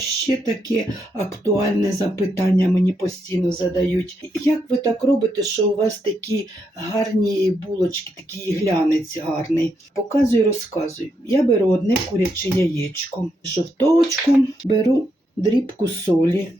Ще таке актуальне запитання мені постійно задають. Як ви так робите, що у вас такі гарні булочки, такий глянець гарний? Показую, розказую. Я беру одне куряче яєчко, жовточку, беру дрібку солі,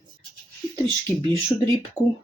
трішки більшу дрібку,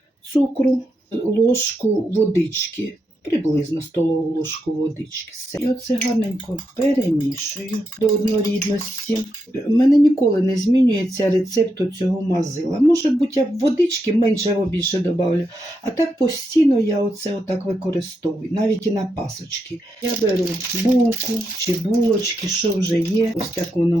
цукру, ложку водички. Приблизно столову ложку водички. І оце гарненько перемішую до однорідності. У мене ніколи не змінюється рецепт цього мазила. Може бути, я водички менше або більше додавлю. А так постійно я оце отак використовую, навіть і на пасочки. Я беру булку чи булочки, що вже є. Ось так воно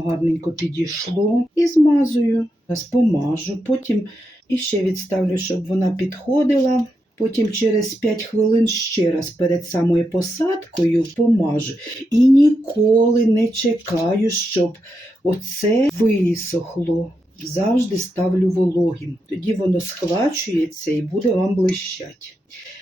гарненько підійшло. І змазую, Раз помажу, потім іще відставлю, щоб вона підходила. Потім через 5 хвилин ще раз перед самою посадкою помажу. І ніколи не чекаю, щоб оце висохло. Завжди ставлю вологим. Тоді воно схвачується і буде вам блищать.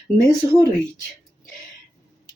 Не згорить.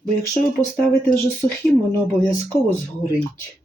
Бо якщо ви поставите вже сухим, воно обов'язково згорить.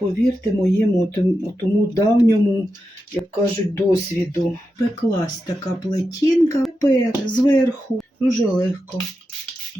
Повірте моєму тому давньому, як кажуть, досвіду. Пеклась така плетінка, тепер зверху дуже легко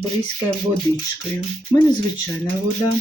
бризкаємо водичкою. У мене звичайна вода.